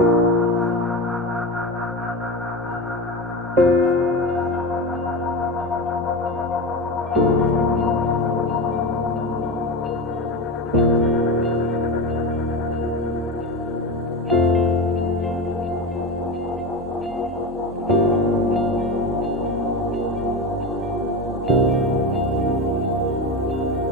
you